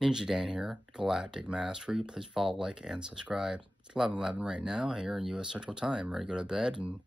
Ninja Dan here, Galactic Mastery. Please follow, like, and subscribe. It's 11.11 right now here in U.S. Central Time. Ready to go to bed and,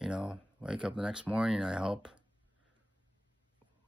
you know, wake up the next morning. I hope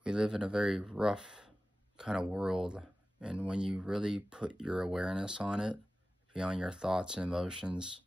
we live in a very rough kind of world. And when you really put your awareness on it, beyond your thoughts and emotions,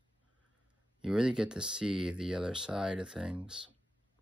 you really get to see the other side of things.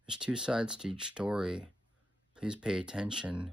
There's two sides to each story. Please pay attention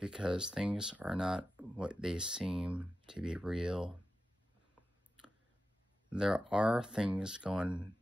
because things are not what they seem to be real. There are things going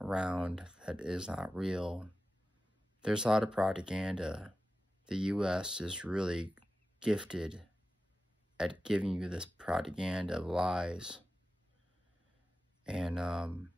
around that is not real. There's a lot of propaganda. The US is really gifted at giving you this propaganda of lies. And um,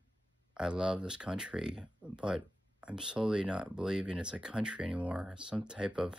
I love this country, but I'm slowly not believing it's a country anymore. It's some type of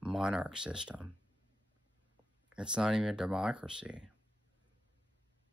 monarch system. It's not even a democracy.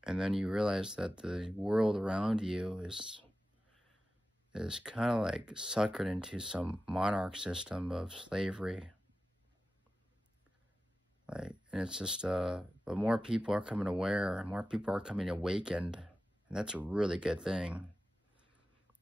And then you realize that the world around you is is kind of like suckered into some monarch system of slavery. Like, and it's just, uh, but more people are coming aware, more people are coming awakened, and that's a really good thing.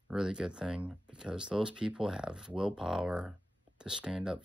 Really good thing, because those people have willpower to stand up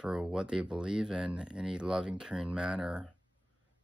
for what they believe in in a loving, caring manner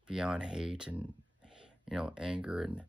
beyond hate and, you know, anger and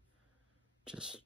just,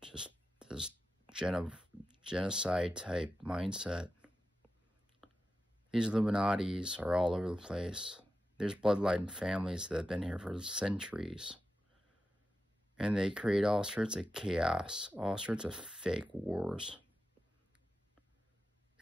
just this gen genocide type mindset. These Illuminatis are all over the place. There's bloodline families that have been here for centuries. And they create all sorts of chaos, all sorts of fake wars.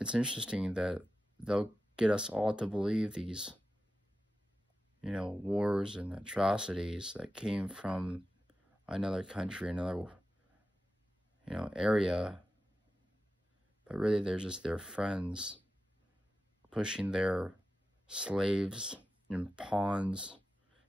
It's interesting that they'll get us all to believe these, you know, wars and atrocities that came from another country, another, you know, area. But really, they're just their friends pushing their slaves and pawns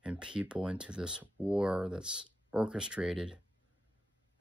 and people into this war that's orchestrated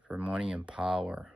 for money and power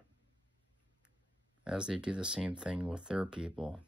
as they do the same thing with their people.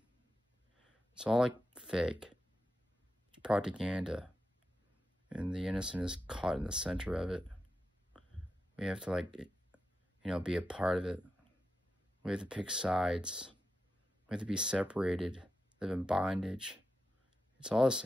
It's all like fake. It's propaganda. And the innocent is caught in the center of it. We have to like, you know, be a part of it. We have to pick sides. We have to be separated, live in bondage. It's all this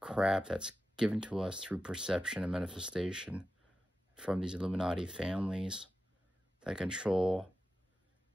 crap that's given to us through perception and manifestation from these Illuminati families that control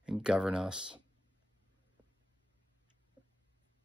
and govern us.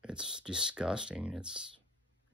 It's disgusting. It's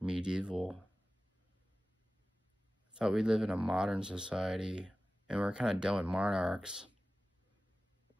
medieval. I thought we live in a modern society and we're kind of done with monarchs.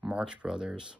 Marx Brothers.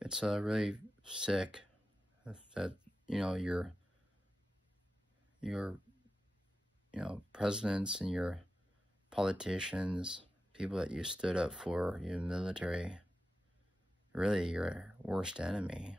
It's uh, really sick that, you know, your, your, you know, presidents and your politicians, people that you stood up for, your military, really your worst enemy.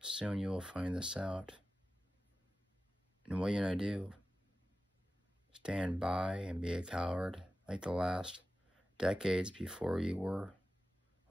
Soon you will find this out. And what you to do? Stand by and be a coward like the last decades before you were?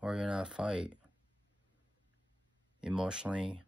Or are you going to fight? Emotionally,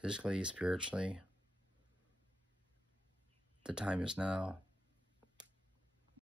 physically, spiritually. The time is now.